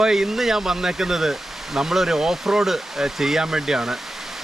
അപ്പോൾ ഇന്ന് ഞാൻ വന്നേക്കുന്നത് നമ്മളൊരു ഓഫ് റോഡ് ചെയ്യാൻ വേണ്ടിയാണ്.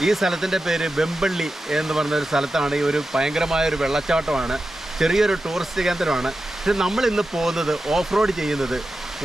ഈ സ്ഥലത്തിന്റെ പേര് വെമ്പള്ളി എന്ന് പറഞ്ഞ ഒരു സ്ഥലത്താണ്. ഈ ഒരു ഭയങ്കരമായ ഒരു വെള്ളച്ചാട്ടമാണ്. ചെറിയൊരു ടൂറിസ്റ്റ് കേന്ദ്രമാണ്. പക്ഷെ നമ്മൾ ഇന്ന് പോകുന്നത് ഓഫ് റോഡ് ചെയ്യുന്നത്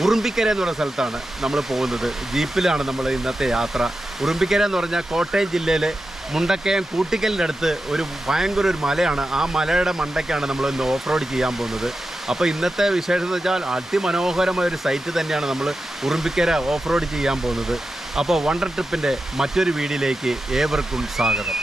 ഉറുമ്പിക്കര എന്ന് പറയുന്ന സ്ഥലത്താണ് നമ്മൾ പോകുന്നത്. ജീപ്പിലാണ് നമ്മൾ ഇന്നത്തെ യാത്ര. ഉറുമ്പിക്കര എന്ന് പറഞ്ഞാൽ കോട്ടയം ജില്ലയിലെ മുണ്ടക്കയം കൂട്ടിക്കലിന്റെ അടുത്ത് ഒരു ഭയങ്കര ഒരു മലയാണ്. ആ മലയുടെ മണ്ടയ്ക്കാണ് നമ്മൾ ഇന്ന് ഓഫ് റോഡ് ചെയ്യാൻ പോകുന്നത്. അപ്പോൾ ഇന്നത്തെ വിശേഷം എന്ന് വെച്ചാൽ അതിമനോഹരമായ ഒരു സൈറ്റ് തന്നെയാണ് നമ്മൾ ഉറുമ്പിക്കര ഓഫ് റോഡ് ചെയ്യാൻ പോകുന്നത്. അപ്പോൾ വണ്ടർ ട്രിപ്പിന്റെ മറ്റൊരു വീഡിയോയിലേക്ക് ഏവർക്കും സ്വാഗതം.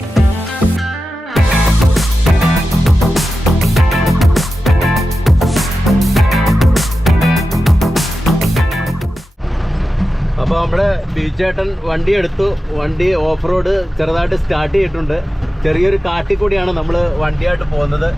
ബീച്ചേട്ടൻ വണ്ടി എടുത്തു. വണ്ടി ഓഫ് റോഡ് ചെറുതായിട്ട് സ്റ്റാർട്ട് ചെയ്തിട്ടുണ്ട്. ചെറിയൊരു കാട്ടിൽ കൂടിയാണ് നമ്മൾ വണ്ടിയായിട്ട് പോകുന്നത്.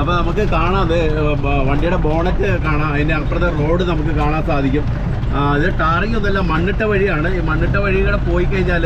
അപ്പോൾ നമുക്ക് കാണാം അത് വണ്ടിയുടെ ബോണറ്റ് കാണാം. അതിന്റെ അപ്പുറത്തെ റോഡ് നമുക്ക് കാണാൻ സാധിക്കും. അത് ടാറിങ് ഒന്നുമല്ല മണ്ണിട്ട വഴിയാണ്. ഈ മണ്ണിട്ട വഴികളെ പോയി കഴിഞ്ഞാൽ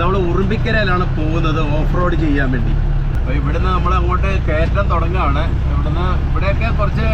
നമ്മൾ ഉറുമ്പിക്കരയിലാണ് പോകുന്നത് ഓഫ് റോഡ് ചെയ്യാൻ വേണ്ടി. അപ്പോൾ ഇവിടുന്ന് നമ്മൾ അങ്ങോട്ട് കയറ്റം തുടങ്ങുകയാണ്. ഇവിടുന്ന് ഇവിടെയൊക്കെ കുറച്ച്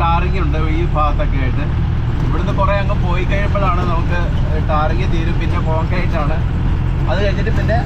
ടാറിങ് ഉണ്ട് ഈ ഭാഗത്തൊക്കെ ആയിട്ട്. ഇവിടുന്ന് കുറേ അങ്ങ് പോയി കഴിയുമ്പോഴാണ് നമുക്ക് ടാറിങ് തീരും പിന്നെ കോൺക്രീറ്റാണ് അത് കഴിഞ്ഞിട്ട് പിന്നെ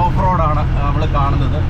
ഓഫ് റോഡാണ് നമ്മൾ കാണുന്നത്.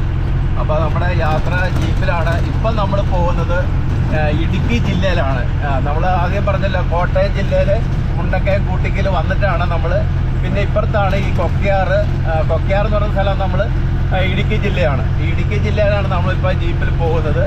അപ്പോൾ നമ്മുടെ യാത്ര ജീപ്പിലാണ്. ഇപ്പം നമ്മൾ പോകുന്നത് ഇടുക്കി ജില്ലയിലാണ്. നമ്മൾ ആദ്യം പറഞ്ഞല്ലോ കോട്ടയം ജില്ലയിൽ മുണ്ടക്കയം കൂട്ടിക്കൽ വന്നിട്ടാണ് നമ്മൾ പിന്നെ ഇപ്പുറത്താണ് ഈ കൊക്കയാർ കൊക്കയാർ എന്ന് പറയുന്ന സ്ഥലം നമ്മൾ ഇടുക്കി ജില്ലയാണ്. ഇടുക്കി ജില്ലയിലാണ് നമ്മളിപ്പോൾ ജീപ്പിൽ പോകുന്നത്.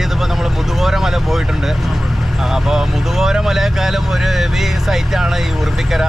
ചെയ്തപ്പോൾ നമ്മൾ മുതുകോര മല പോയിട്ടുണ്ട്. അപ്പോൾ മുതുകോര മലയെക്കാളും ഒരു ഹെവി സൈറ്റാണ് ഈ ഉറുമ്പിക്കര.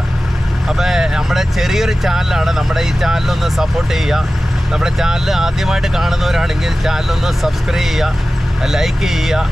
അപ്പോൾ നമ്മുടെ ചെറിയൊരു ചാനലാണ്. നമ്മുടെ ഈ ചാനലൊന്ന് സപ്പോർട്ട് ചെയ്യുക. നമ്മുടെ ചാനൽ ആദ്യമായിട്ട് കാണുന്നവരാണെങ്കിൽ ചാനലൊന്ന് സബ്സ്ക്രൈബ് ചെയ്യുക. ലൈക്ക് ചെയ്യുക.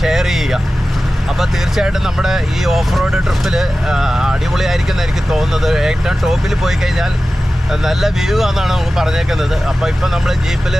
ഷെയർ ചെയ്യുക. അപ്പോൾ തീർച്ചയായിട്ടും നമ്മുടെ ഈ ഓഫ് റോഡ് ട്രിപ്പിൽ അടിപൊളിയായിരിക്കും എനിക്ക് തോന്നുന്നത്. ഏറ്റവും ടോപ്പിൽ പോയി കഴിഞ്ഞാൽ നല്ല വ്യൂ ആണെന്നാണ് നമുക്ക് പറഞ്ഞേക്കുന്നത്. അപ്പോൾ ഇപ്പം നമ്മൾ ജീപ്പിൽ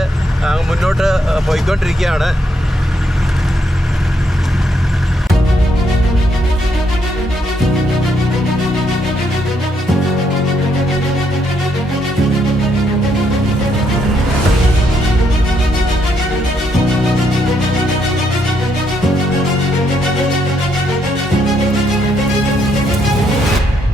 മുന്നോട്ട് പോയിക്കൊണ്ടിരിക്കുകയാണ്.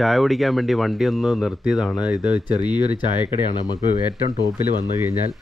ചായ കുടിക്കാൻ വേണ്ടി വണ്ടി ഒന്ന് നിർത്തിയതാണ്. ഇത് ചെറിയൊരു ചായക്കടയാണ്. നമുക്ക് ഏറ്റവും ടോപ്പിൽ വന്നു കഴിഞ്ഞാൽ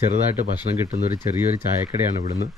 ചെറുതായിട്ട് ഭക്ഷണം കിട്ടുന്ന ഒരു ചെറിയൊരു ചായക്കടയാണ് ഇവിടുന്ന്.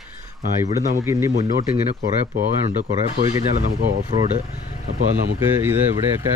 ഇവിടെ നമുക്ക് ഇനി മുന്നോട്ട് ഇങ്ങനെ കുറേ പോകാനുണ്ട്. കുറേ പോയി കഴിഞ്ഞാൽ നമുക്ക് ഓഫ് റോഡ്. അപ്പോൾ നമുക്ക് ഇത് ഇവിടെയൊക്കെ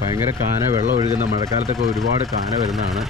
ഭയങ്കര കാന വെള്ളം ഒഴുകുന്ന മഴക്കാലത്തൊക്കെ ഒരുപാട് കാന വരുന്നതാണ്.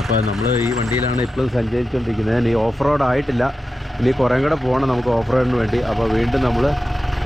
അപ്പോൾ നമ്മൾ ഈ വണ്ടിയിലാണ് ഇപ്പോഴും സഞ്ചരിച്ചുകൊണ്ടിരിക്കുന്നത്. ഇനി ഓഫ് റോഡ് ആയിട്ടില്ല. ഇനി കുറേ കൂടെ പോകണം നമുക്ക് ഓഫ് റോഡിന് വേണ്ടി. അപ്പോൾ വീണ്ടും നമ്മൾ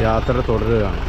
യാത്ര തുടരുകയാണ്.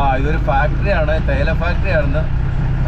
ആ ഇതൊരു ഫാക്ടറിയാണ് തേയില ഫാക്ടറിയാണെന്ന്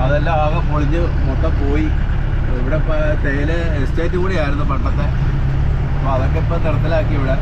അതെല്ലാം ആകെ പൊളിഞ്ഞ് മൊത്തം പോയി. ഇവിടെ തേയില എസ്റ്റേറ്റ് കൂടിയായിരുന്നു പണ്ടത്തെ. അപ്പോൾ അതൊക്കെ ഇപ്പം നിർത്തലാക്കി ഇവിടെ.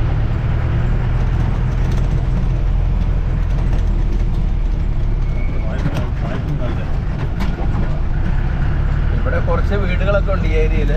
ഇവിടെ കുറച്ച് വീടുകളൊക്കെ ഉണ്ട് ഈ ഏരിയയിൽ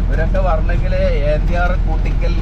ഇവരൊക്കെ പറഞ്ഞെങ്കിൽ ഏന്തിയാർ കൂട്ടിക്കൽ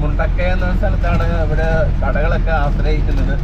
മുണ്ടക്ക എന്ന സ്ഥലത്താണ് ഇവിടെ കടകളൊക്കെ ആശ്രയിക്കുന്നത്.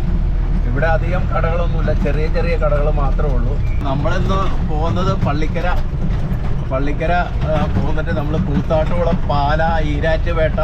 ഇവിടെ അധികം കടകളൊന്നുമില്ല. ചെറിയ ചെറിയ കടകൾ മാത്രമേ ഉള്ളൂ. നമ്മളിന്ന് പോകുന്നത് പള്ളിക്കര. പള്ളിക്കര പോകുന്നിട്ട് നമ്മൾ കൂത്താട്ടുകുളം പാല ഈരാറ്റുപേട്ട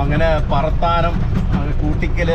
അങ്ങനെ പറത്താനം കൂട്ടിക്കൽ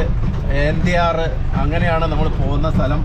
ഏന്തിയാറ് അങ്ങനെയാണ് നമ്മൾ പോകുന്ന സ്ഥലം.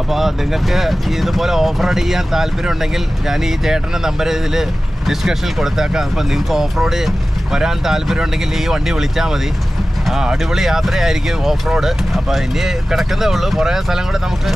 അപ്പോൾ നിങ്ങൾക്ക് ഇതുപോലെ ഓഫർ റോഡ് ചെയ്യാൻ താല്പര്യം ഉണ്ടെങ്കിൽ ഞാൻ ഈ ചേട്ടന്റെ നമ്പർ ഇതിൽ ഡിസ്കഷനിൽ കൊടുത്തേക്കാം. അപ്പോൾ നിങ്ങൾക്ക് ഓഫ് റോഡ് വരാൻ താല്പര്യം ഉണ്ടെങ്കിൽ ഈ വണ്ടി വിളിച്ചാൽ മതി. ആ, അടിപൊളി യാത്രയായിരിക്കും ഓഫ് റോഡ് അപ്പോൾ ഇനി കിടക്കുന്നേ ഉള്ളൂ. കുറേ സ്ഥലം കൂടെ നമുക്ക്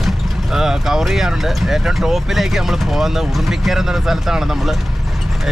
കവർ ചെയ്യാനുണ്ട്. ഏറ്റവും ടോപ്പിലേക്ക് നമ്മൾ പോകുന്നത് ഉറുമ്പിക്കര എന്നൊരു സ്ഥലത്താണ് നമ്മൾ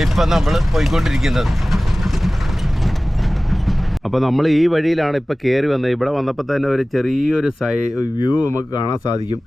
ഇപ്പം നമ്മൾ പോയിക്കൊണ്ടിരിക്കുന്നത്. അപ്പോൾ നമ്മൾ ഈ വഴിയിലാണ് ഇപ്പോൾ കയറി വന്നത്. ഇവിടെ വന്നപ്പോൾ തന്നെ ഒരു ചെറിയൊരു സൈ വ്യൂ നമുക്ക് കാണാൻ സാധിക്കും.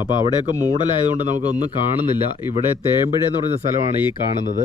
അപ്പോൾ അവിടെയൊക്കെ മൂടലായതുകൊണ്ട് നമുക്കൊന്നും കാണുന്നില്ല. ഇവിടെ തേമ്പഴ എന്ന് പറഞ്ഞ സ്ഥലമാണ് ഈ കാണുന്നത്.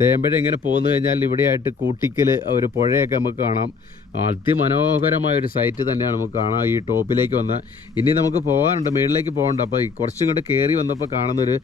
തേമ്പഴ ഇങ്ങനെ പോന്നു കഴിഞ്ഞാൽ ഇവിടെയായിട്ട് കൂട്ടിക്കൽ ഒരു പുഴയൊക്കെ നമുക്ക് കാണാം. അതിമനോഹരമായ ഒരു സൈറ്റ് തന്നെയാണ് നമുക്ക് കാണാൻ ഈ ടോപ്പിലേക്ക് വന്ന. ഇനി നമുക്ക് പോകാനുണ്ട് മേളിലേക്ക് പോകണ്ട അപ്പോൾ കുറച്ചും ഇങ്ങോട്ട് കയറി വന്നപ്പോൾ കാണുന്നൊരു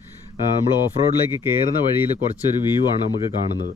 നമ്മൾ ഓഫ് റോഡിലേക്ക് കയറുന്ന വഴിയിൽ കുറച്ചൊരു വ്യൂ ആണ് നമുക്ക് കാണുന്നത്.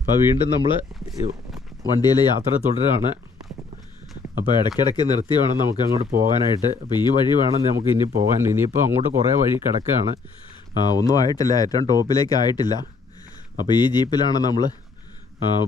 അപ്പോൾ വീണ്ടും നമ്മൾ വണ്ടിയിൽ യാത്ര തുടരുകയാണ് അപ്പോൾ ഇടയ്ക്കിടയ്ക്ക് നിർത്തി വേണം നമുക്ക് അങ്ങോട്ട് പോകാനായിട്ട്. അപ്പോൾ ഈ വഴി വേണം നമുക്ക് ഇനി പോകാൻ. ഇനിയിപ്പോൾ അങ്ങോട്ട് കുറേ വഴി കിടക്കുകയാണ്. ഒന്നും ആയിട്ടില്ല ഏറ്റവും ടോപ്പിലേക്ക് ആയിട്ടില്ല. അപ്പോൾ ഈ ജീപ്പിലാണ് നമ്മൾ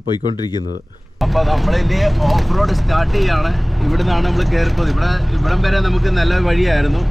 പോയിക്കൊണ്ടിരിക്കുന്നത്. അപ്പോൾ നമ്മളിനി ഓഫ് റോഡ് സ്റ്റാർട്ട് ചെയ്യാണ്. ഇവിടെ നിന്നാണ് നമ്മൾ കയറിപ്പോയത് ഇവിടെ ഇവിടം വരെ നമുക്ക് നല്ല വഴിയായിരുന്നു.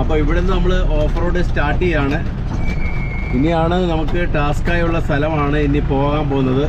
അപ്പോൾ ഇവിടെ നിന്ന് നമ്മൾ ഓഫ് റോഡ് സ്റ്റാർട്ട് ചെയ്യാണ്. ഇനിയാണ് നമുക്ക് ടാസ്ക്കായുള്ള സ്ഥലമാണ് ഇനി പോകാൻ പോകുന്നത്.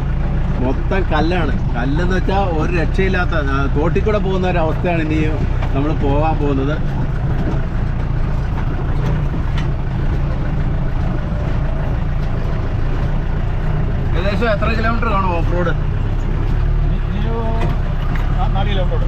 മൊത്തം കല്ലാണ്. കല്ലെന്ന് വെച്ചാൽ ഒരു രക്ഷയില്ലാത്ത തോട്ടിൽ കൂടെ പോകുന്ന ഒരു അവസ്ഥയാണ് ഇനി നമ്മൾ പോകാൻ പോകുന്നത്. ഏകദേശം എത്ര കിലോമീറ്റർ കാണും ഓഫ് റോഡ് നാല് കിലോമീറ്റർ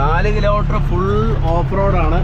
നാല് കിലോമീറ്റർ. ഫുൾ ഓഫ് റോഡാണ്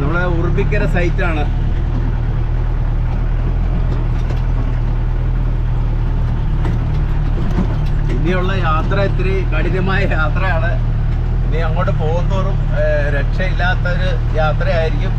നമ്മുടെ ഉറുമ്പിക്കര സൈറ്റാണ് ഇനിയുള്ള യാത്ര ഇത്തിരി കഠിനമായ യാത്രയാണ്. ഇനി അങ്ങോട്ട് പോകുന്നോറും രക്ഷയില്ലാത്തൊരു യാത്രയായിരിക്കും.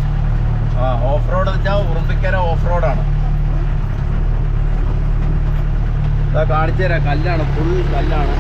ഓഫ് റോഡ് വെച്ചാൽ ഉറുമ്പിക്കര ഓഫ് റോഡാണ് ഇതാ കാണിച്ചു തരാം. കല്ലാണ് ഫുൾ കല്ലാണ്.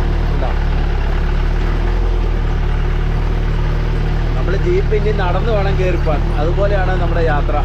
നമ്മൾ ജീപ്പ് ഇനി നടന്നു വേണം കയറിപ്പാൻ അതുപോലെയാണ് നമ്മുടെ യാത്ര.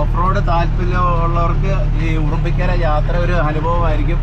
ഓഫ് റോഡ് താല്പര്യമുള്ളവർക്ക് ഈ ഉറുമ്പിക്കര യാത്ര ഒരു അനുഭവമായിരിക്കും.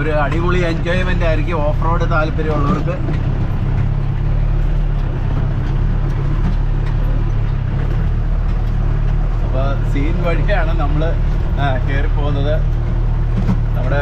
ഒരു അടിപൊളി എൻജോയ്മെന്റ് ആയിരിക്കും ഓഫ് റോഡ് താല്പര്യമുള്ളവർക്ക്. അപ്പോൾ സീൻ വഴിയാണ് നമ്മൾ കയറി പോകുന്നത് നമ്മുടെ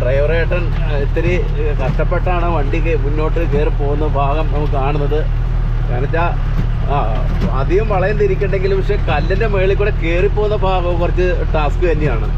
ഡ്രൈവറേട്ടൻ ഇത്തിരി കഷ്ടപ്പെട്ടാണ് വണ്ടി മുന്നോട്ട് കയറി പോകുന്ന ഭാഗം നമുക്ക് കാണുന്നത്. കാരണം വെച്ചാൽ അധികം വളയം തിരിക്കണ്ടെങ്കിലും പക്ഷെ കല്ലിന്റെ മുകളിൽ കൂടെ കയറി പോകുന്ന ഭാഗം കുറച്ച് ടാസ്ക് തന്നെയാണ്.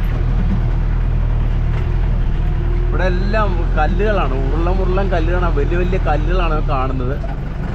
ഇവിടെ എല്ലാം കല്ലുകളാണ് ഉരുളം ഉരുളം കല്ലുകളാണ് വലിയ വലിയ കല്ലുകളാണ് കാണുന്നത്.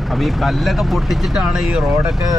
അപ്പോൾ ഈ കല്ലൊക്കെ പൊട്ടിച്ചിട്ടാണ് ഈ റോഡൊക്കെ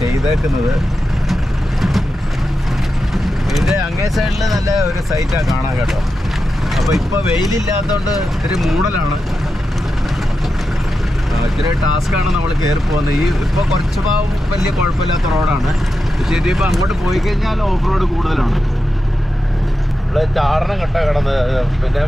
ചെയ്തേക്കുന്നത്. ഇതിന്റെ അങ്ങേ സൈഡിൽ നല്ല ഒരു സൈറ്റാണ് കാണാൻ കേട്ടോ. അപ്പോൾ ഇപ്പോൾ വെയിലില്ലാത്തതുകൊണ്ട് ഇത്തിരി മൂടലാണ്. ഇത്തിരി ടാസ്ക്കാണ് നമ്മൾ കയറി പോകുന്നത് ഈ ഇപ്പോൾ കുറച്ച് ഭാഗം വലിയ കുഴപ്പമില്ലാത്ത റോഡാണ് പക്ഷേ ഇനിയിപ്പോൾ അങ്ങോട്ട് പോയി കഴിഞ്ഞാൽ ഓഫ് റോഡ് കൂടുതലാണ്. ഇവിടെ ചാടണം കെട്ട കിടന്നത് പിന്നെ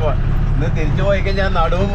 ഇന്ന് തിരിച്ചു പോയി കഴിഞ്ഞാൽ നടുവും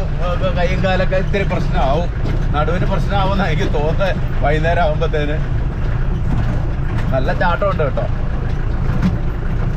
കൈയും കാലൊക്കെ ഇത്തിരി പ്രശ്നമാവും. നടുവിന് പ്രശ്നമാവുമെന്ന് എനിക്ക് തോന്നുന്നത് വൈകുന്നേരം ആകുമ്പോഴത്തേന് നല്ല ചാട്ടമുണ്ട് കേട്ടോ.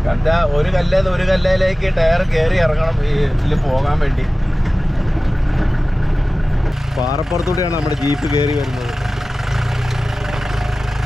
കണ്ട ഒരു കല്ലേത് ഒരു കല്ലേലേക്ക് ടയർ കയറി ഇറങ്ങണം ഈ ഇതിൽ പോകാൻ വേണ്ടി. പാറപ്പുറത്തൂടെയാണ് നമ്മുടെ ജീപ്പ് കയറി വരുന്നത്.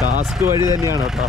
ടാസ്ക് വഴി തന്നെയാണ് കേട്ടോ.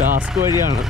ടാസ്ക് വഴിയാണ്.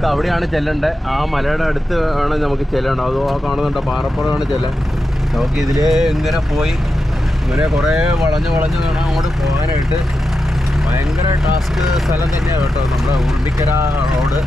നമുക്ക് അവിടെയാണ് ചെല്ലേണ്ടത് ആ മലയുടെ അടുത്ത് ആണ് നമുക്ക് ചെല്ലണം അതോ ആ കാണുന്നുണ്ട്? പാറപ്പുറമാണ് ചെല്ലാൻ നമുക്ക് ഇതിലേ ഇങ്ങനെ പോയി ഇങ്ങനെ കുറേ വളഞ്ഞ് വളഞ്ഞ് വേണം അങ്ങോട്ട് പോകാനായിട്ട് ഭയങ്കര ടാസ്ക് സ്ഥലം തന്നെയാണ് കേട്ടോ. നമ്മുടെ ഉരുണ്ടിക്കര റോഡ്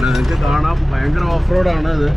നിങ്ങൾക്ക് കാണാം. ഭയങ്കര ഓഫ് റോഡാണ് ഇത്.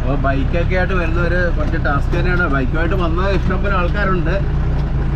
അപ്പോൾ ബൈക്കൊക്കെ ആയിട്ട് വരുന്നവർ കുറച്ച് ടാസ്ക് തന്നെയാണ്. ബൈക്കുമായിട്ട് വന്ന ഇഷ്ടംപോലെ ആൾക്കാരുണ്ട്.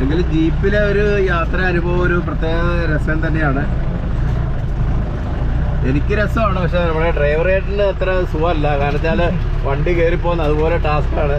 എങ്കിലും ജീപ്പിലെ ഒരു യാത്ര അനുഭവം ഒരു പ്രത്യേക രസം തന്നെയാണ്. എനിക്ക് രസമാണ് പക്ഷെ നമ്മുടെ ഡ്രൈവറേറ്റിന് അത്ര സുഖമല്ല. കാരണം വെച്ചാൽ വണ്ടി കയറി പോകുന്ന അതുപോലെ ടാസ്ക്കാണ്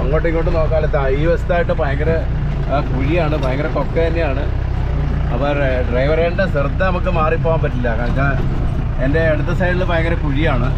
അങ്ങോട്ടും ഇങ്ങോട്ടും നോക്കാലത്ത് ഈ വശത്തായിട്ട് ഭയങ്കര കുഴിയാണ് ഭയങ്കര കൊക്ക തന്നെയാണ്. അപ്പോൾ ഡ്രൈവറേന്റെ ശ്രദ്ധ നമുക്ക് മാറിപ്പോകാൻ പറ്റില്ല. കാരണം വെച്ചാൽ എന്റെ അടുത്ത സൈഡിൽ ഭയങ്കര കുഴിയാണ്.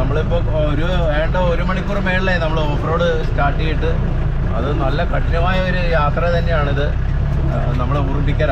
നമ്മളിപ്പോൾ ഒരു വേണ്ട ഒരു മണിക്കൂർ മേളിലായി നമ്മൾ ഓഫ് റോഡ് സ്റ്റാർട്ട് ചെയ്തിട്ട്. അത് നല്ല കഠിനമായ ഒരു യാത്ര തന്നെയാണിത്. നമ്മുടെ ഉറുമ്പിക്കര.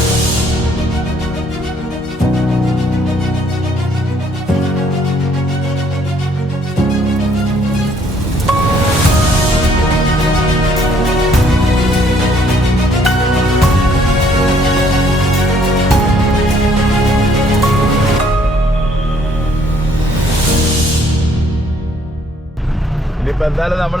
ഇനിയിപ്പോ എന്തായാലും നമ്മൾ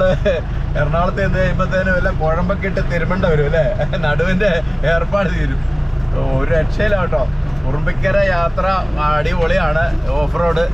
എറണാകുളത്ത് എന്ത് കഴിയുമ്പോഴത്തേനും വല്ല കുഴമ്പൊക്കെ ഇട്ട് തിരുമണ്ട വരും അല്ലേ? നടുവിന്റെ ഏർപ്പാട് തീരും. ഒരു രക്ഷയില്ല കേട്ടോ. ഉറുമ്പിക്കര യാത്ര അടിപൊളിയാണ്. ഓഫ് റോഡ്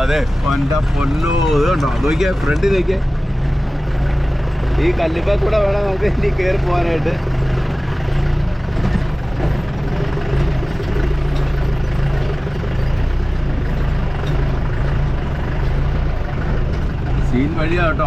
അതെ കൊണ്ട പൊന്നു. ഇത് കണ്ടോ? നോക്കിയേ ഫ്രണ്ടിൽ നോക്കിയേ. ഈ കല്ലിപ്പ കൂടെ വേണം നമുക്ക് ഇനി കയറി പോകാനായിട്ട്. സീൻ വഴിയാ കേട്ടോ.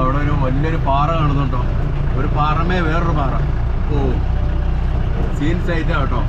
അവിടെ ഒരു വലിയൊരു പാറ കാണുന്നുണ്ടോ? ഒരു പാറമേ വേറൊരു പാറ. ഓ സീൻ സൈറ്റാ കേട്ടോ.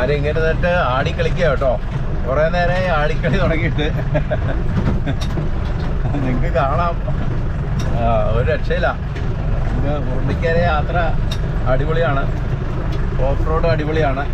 ഞാനിങ്ങനെ തട്ട് ആടിക്കളിക്കുക കേട്ടോ. കുറെ നേരമായി ആടിക്കളി തുടങ്ങിയിട്ട്. നിങ്ങക്ക് കാണാം. ഒരു രക്ഷയില്ല. ഉറുമ്പിക്കരെ യാത്ര അടിപൊളിയാണ്. ഓഫ് റോഡ് അടിപൊളിയാണ്.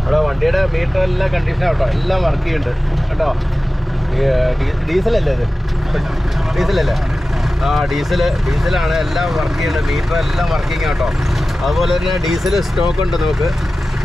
ഇവിടെ വണ്ടിയുടെ മീറ്റർ എല്ലാം കണ്ടീഷനാണ് കേട്ടോ. എല്ലാം വർക്ക് ചെയ്യുന്നുണ്ട്. കേട്ടോ? ഡീസലല്ലേ ഇത്? ഡീസലല്ലേ? ആ ഡീസൽ ഡീസലാണ്. എല്ലാം വർക്ക് ചെയ്യുന്നുണ്ട്. മീറ്റർ എല്ലാം വർക്കിംഗ് കേട്ടോ. അതുപോലെ തന്നെ ഡീസൽ സ്റ്റോക്ക് ഉണ്ട് നമുക്ക്.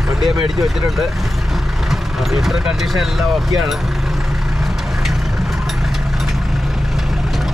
വണ്ടിയെ മേടിച്ച് വെച്ചിട്ടുണ്ട്. മീറ്റർ കണ്ടീഷൻ എല്ലാം ഓക്കെയാണ്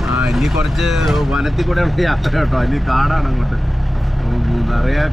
ആ ഇനി കുറച്ച് വനത്തിൽ കൂടെ ഉള്ള യാത്ര കേട്ടോ. ഇനി കാടാണ് അങ്ങോട്ട്. നിറയെ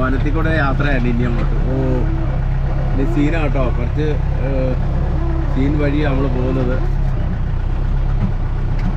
വനത്തിൽ കൂടെ യാത്രയാണ് ഇനി അങ്ങോട്ട്. ഓ ഇനി സീനാണ് കേട്ടോ. കുറച്ച് സീൻ വഴിയാണ് നമ്മൾ പോകുന്നത്.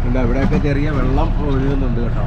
ഉണ്ട് ഇവിടെയൊക്കെ ചെറിയ വെള്ളം ഒഴുകുന്നുണ്ട് കേട്ടോ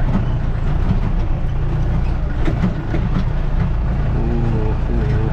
ഓ, ഓ, ഓ.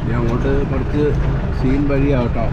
ഇനി അങ്ങോട്ട് കുറച്ച് സീൻ വഴിയാ കേട്ടോ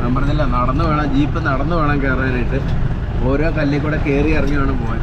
ഞാൻ പറഞ്ഞില്ല നടന്നു വേണം ജീപ്പ് നടന്നു വേണം കയറാനായിട്ട് ഓരോ കല്ലിൽ കൂടെ കയറി ഇറങ്ങി വേണം പോകാൻ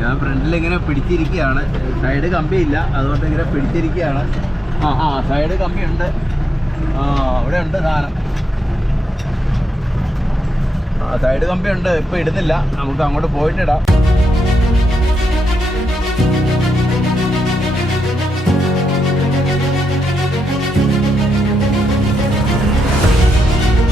ഞാൻ ഫ്രണ്ടിൽ ഇങ്ങനെ പിടിച്ചിരിക്കുകയാണ്. സൈഡ് കമ്പിയില്ല അതുകൊണ്ട് ഇങ്ങനെ പിടിച്ചിരിക്കുകയാണ്. ആ ആ സൈഡ് കമ്പിയുണ്ട് ആ അവിടെ ഉണ്ട് സാധനം. ആ സൈഡ് കമ്പിയുണ്ട് ഇപ്പൊ ഇടുന്നില്ല. നമുക്ക് അങ്ങോട്ട് പോയിട്ട്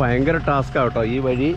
ഭയങ്കര ടാസ്ക്കാണ് കേട്ടോ. ഈ വഴി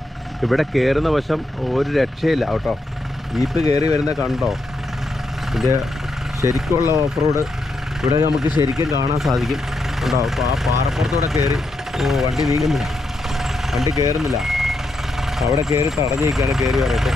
ഇവിടെ കയറുന്ന വശം ഒരു രക്ഷയില്ല കേട്ടോ. ജീപ്പ് കയറി വരുന്ന കണ്ടോ? ഇതിന്റെ ശരിക്കുള്ള ഓഫ് റോഡ് ഇവിടെ നമുക്ക് ശരിക്കും കാണാൻ സാധിക്കും. ഉണ്ടോ അപ്പോൾ ആ പാറപ്പുറത്തൂടെ കയറി ഓ വണ്ടി നീങ്ങുന്നില്ല. വണ്ടി കയറുന്നില്ല അവിടെ കയറി തടഞ്ഞു നിൽക്കുകയാണ് കയറി വരട്ടെ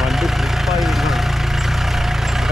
വണ്ടി സ്ലിപ്പായി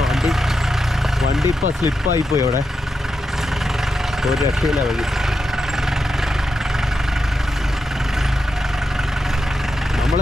വണ്ടി വണ്ടി ഇപ്പോൾ സ്ലിപ്പായിപ്പോയി അവിടെ. ഒരു രക്ഷയില്ല വഴി.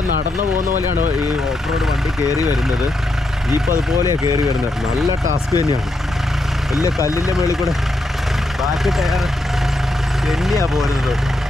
നടന്നു പോകുന്ന പോലെയാണ് ഈ ഓഫ് റോഡ് വണ്ടി കയറി വരുന്നത്. ജീപ്പ് അതുപോലെയാണ് കയറി വരുന്നത്. നല്ല ടാസ്ക് തന്നെയാണ്. വലിയ കല്ലിന്റെ മുകളിൽ കൂടെ ബാക്കി ടയർ തന്നെയാണ് പോരുന്നത്.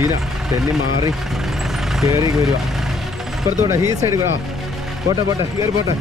ീന തെന്നി മാറി കയറി വരിക. ഇപ്പുറത്തോട്ടെ ഹീ സൈഡ് കൂടെ. പോട്ടെ പോട്ടെ കയറി പോട്ടെ.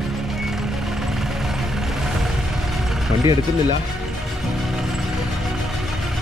വണ്ടി എടുക്കുന്നില്ല.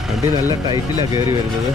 വണ്ടി നല്ല ടൈറ്റിലാണ് കയറി വരുന്നത്.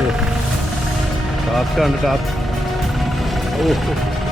ഓ ടാസ്ക്കാണ് ടാസ്ക് ഓ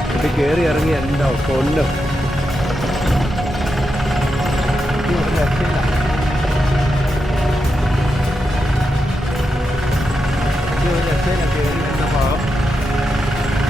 വണ്ടി കയറി ഇറങ്ങി എന്താ കൊല്ലം. സീനായിരുന്നു ഒരു രക്ഷയില്ല. ഇത് ഒരു രക്ഷയില്ല കയറി വരുന്ന ഭാഗം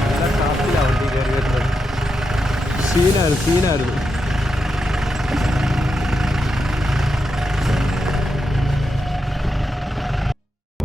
നല്ല ടാസ്കിലാണ് വണ്ടി കയറി വരുന്നത് സീനായിരുന്നു സീനായിരുന്നു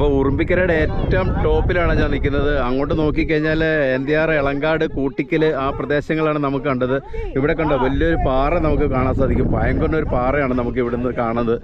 അപ്പോൾ ഉറുമ്പിക്കരയുടെ ഏറ്റവും ടോപ്പിലാണ് ഞാൻ നിൽക്കുന്നത്. അങ്ങോട്ട് നോക്കിക്കഴിഞ്ഞാൽ എൻഡിആർ എളങ്കാട് കൂട്ടിക്കൽ ആ പ്രദേശങ്ങളാണ് നമുക്ക് കണ്ടത്. ഇവിടെ കണ്ടോ വലിയൊരു പാറ നമുക്ക് കാണാൻ സാധിക്കും. ഭയങ്കര ഒരു പാറയാണ് നമുക്ക് ഇവിടുന്ന് കാണുന്നത്.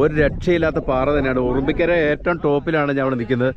ഒരു രക്ഷയില്ലാത്ത പാറ തന്നെയാണ്. ഉറുമ്പിക്കര ഏറ്റവും ടോപ്പിലാണ് ഞാൻ ഇവിടെ നിൽക്കുന്നത്.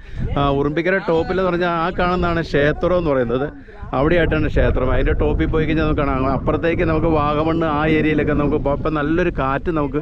ഉറുമ്പിക്കര ടോപ്പിൽ എന്ന് പറഞ്ഞാൽ ആ കാണുന്നതാണ് ക്ഷേത്രം എന്ന് പറയുന്നത്. അവിടെയായിട്ടാണ് ക്ഷേത്രം. അതിന്റെ ടോപ്പിൽ പോയി കഴിഞ്ഞാൽ നമുക്ക് കാണാം. അപ്പുറത്തേക്ക് നമുക്ക് വാഗമണ്ണ് ആ ഏരിയയിലൊക്കെ നമുക്ക് ഇപ്പം നല്ലൊരു കാറ്റ് നമുക്ക്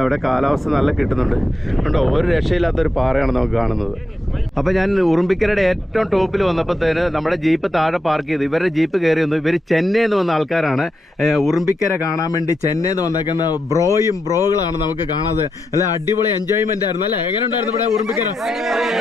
ഇവിടെ കാലാവസ്ഥ നല്ല കിട്ടുന്നുണ്ട്. കണ്ടോ ഒരു രക്ഷയില്ലാത്തൊരു പാറയാണ് നമുക്ക് കാണുന്നത്. അപ്പോൾ ഞാൻ ഉറുമ്പിക്കരയുടെ ഏറ്റവും ടോപ്പിൽ വന്നപ്പോഴത്തേന് നമ്മുടെ ജീപ്പ് താഴെ പാർക്ക് ചെയ്ത്. ഇവരുടെ ജീപ്പ് കയറി വന്നു. ഇവർ ചെന്നൈയിൽ നിന്ന് വന്ന ആൾക്കാരാണ്. ഉറുമ്പിക്കര കാണാൻ വേണ്ടി ചെന്നൈയിൽ നിന്ന് വന്നേക്കുന്ന ബ്രോയും ബ്രോകളാണ് നമുക്ക് കാണാതെ. അല്ല അടിപൊളി എൻജോയ്മെന്റ് ആയിരുന്നു. അല്ലേ? എങ്ങനെ ഉണ്ടായിരുന്നു ഇവിടെ ഉറുമ്പിക്കര?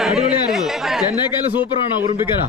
അടിപൊളിയായിരുന്നു. ചെന്നൈക്കാലും സൂപ്പറാണോ ഉറുമ്പിക്കര.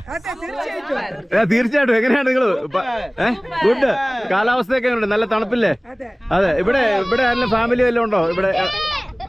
തീർച്ചയായിട്ടും. എങ്ങനെയാണ് നിങ്ങൾ ഗുഡ് കാലാവസ്ഥയൊക്കെ ഉണ്ട് നല്ല തണുപ്പില്ലേ? അതെ. ഇവിടെ ഇവിടെ ആരെങ്കിലും ഫാമിലി വല്ലതും ഉണ്ടോ? ഇവിടെ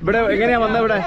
ഇവിടെ എങ്ങനെയാ വന്നത് ഇവിടെ?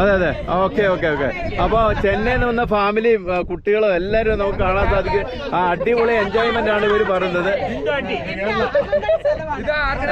അതെ അതെ. Okay okay okay. അപ്പോൾ ചെന്നൈയിൽ നിന്ന് വന്ന ഫാമിലിയും കുട്ടികളും എല്ലാവരും നമുക്ക് കാണാൻ സാധിക്കും. ആ അടിപൊളി എൻജോയ്മെന്റ് ആണ് ഇവർ പറയുന്നത്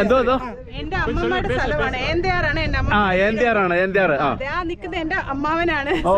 എന്തോ എന്തോ? ആ എന്തിയാറാണ് ഏന്തിയാറ് ആ. അമ്മാവനാണ്. ഓ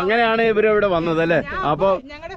അങ്ങനെയാണ് ഇവർ ഇവിടെ വന്നത് അല്ലേ? അപ്പോൾ ഞങ്ങളുടെ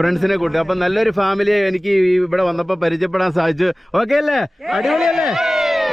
ഫ്രണ്ട്സിനെ കൂട്ടി. അപ്പൊ നല്ലൊരു ഫാമിലിയെ എനിക്ക് ഇവിടെ വന്നപ്പോൾ പരിചയപ്പെടാൻ സാധിച്ചു. ഓക്കെ അല്ലേ? അടിപൊളിയല്ലേ?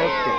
ഓക്കെ.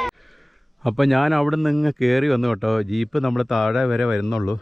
അപ്പം ഞാൻ അവിടെ നിന്ന് കയറി വന്നു കേട്ടോ. ജീപ്പ് നമ്മൾ താഴെ വരെ വരുന്നുള്ളൂ.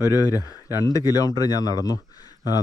ഒരു രണ്ട് കിലോമീറ്റർ ഞാൻ നടന്നു.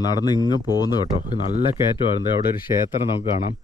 നടന്ന് ഇങ്ങ് പോകുന്നു കേട്ടോ. നല്ല കയറ്റമായിരുന്നു. അവിടെ ഒരു ക്ഷേത്രം നമുക്ക് കാണാം.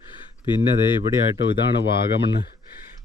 പിന്നെ അതേ ഇവിടെ ആയിട്ടോ ഇതാണ് വാഗമണ്ണ്.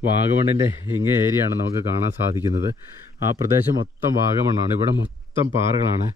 വാഗമണ്ണിന്റെ ഇങ്ങേ ഏരിയ ആണ് നമുക്ക് കാണാൻ സാധിക്കുന്നത്. ആ പ്രദേശം മൊത്തം വാഗമണ്ണാണ്. ഇവിടെ മൊത്തം പാറകളാണ്.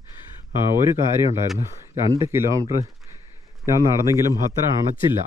ഒരു കാര്യം ഉണ്ടായിരുന്നു. രണ്ട് കിലോമീറ്റർ ഞാൻ നടന്നെങ്കിലും അത്ര അണച്ചില്ല.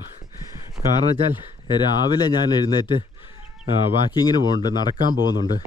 കാരണം വെച്ചാൽ രാവിലെ ഞാൻ എഴുന്നേറ്റ് വാക്കിങ്ങിന് പോകുന്നുണ്ട് നടക്കാൻ പോകുന്നുണ്ട്.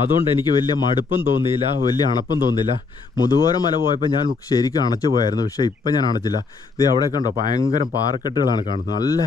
അതുകൊണ്ട് എനിക്ക് വലിയ മടുപ്പും തോന്നിയില്ല വലിയ അണപ്പും തോന്നിയില്ല. മുതുകോര മല പോയപ്പോൾ ഞാൻ ശരിക്കും അണച്ചു പോയായിരുന്നു പക്ഷേ ഇപ്പം ഞാൻ അണച്ചില്ല. ഇത് അവിടെ കണ്ടോ ഭയങ്കര പാറക്കെട്ടുകളാണ് കാണുന്നത്. നല്ല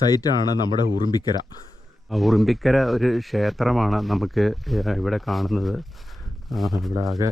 സൈറ്റാണ് നമ്മുടെ ഉറുമ്പിക്കര. ഉറുമ്പിക്കര ഒരു ക്ഷേത്രമാണ് നമുക്ക് ഇവിടെ കാണുന്നത്. ഇവിടെ ആകെ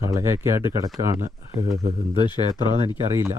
കളയൊക്കെ ആയിട്ട് കിടക്കുകയാണ്. എന്ത് ക്ഷേത്രമാണെന്ന് എനിക്കറിയില്ല.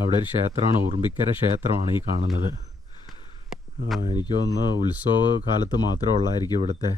അവിടെ ഒരു ക്ഷേത്രമാണ് ഉറുമ്പിക്കര ക്ഷേത്രമാണ് ഈ കാണുന്നത്. എനിക്ക് തോന്നുന്നു ഉത്സവ കാലത്ത് മാത്രമേ ഉള്ളായിരിക്കും ഇവിടുത്തെ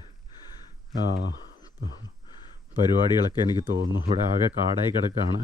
പരിപാടികളൊക്കെ എനിക്ക് തോന്നുന്നു. ഇവിടെ ആകെ കാടായി കിടക്കുകയാണ്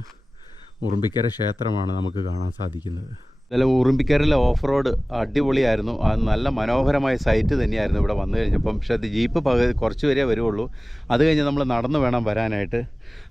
ഉറുമ്പിക്കര ക്ഷേത്രമാണ് നമുക്ക് കാണാൻ സാധിക്കുന്നത്. അല്ല ഉറുമ്പിക്കരയിലെ ഓഫ് റോഡ് അടിപൊളിയായിരുന്നു. അത് നല്ല മനോഹരമായ സൈറ്റ് തന്നെയായിരുന്നു ഇവിടെ വന്നു കഴിഞ്ഞപ്പം. പക്ഷേ അത് ജീപ്പ് പക കുറച്ച് വരെ വരുള്ളൂ അത് കഴിഞ്ഞ് നമ്മൾ നടന്നു വേണം വരാനായിട്ട്.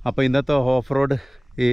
അപ്പോൾ ഇന്നത്തെ ഓഫ് റോഡ് ഈ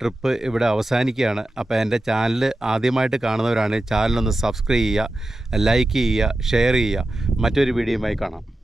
ട്രിപ്പ് ഇവിടെ അവസാനിക്കുകയാണ്. അപ്പോൾ എന്റെ ചാനൽ ആദ്യമായിട്ട് കാണുന്നവരാണ് ചാനലൊന്ന് സബ്സ്ക്രൈബ് ചെയ്യുക ലൈക്ക് ചെയ്യുക ഷെയർ ചെയ്യുക. മറ്റൊരു വീഡിയോയുമായി കാണാം.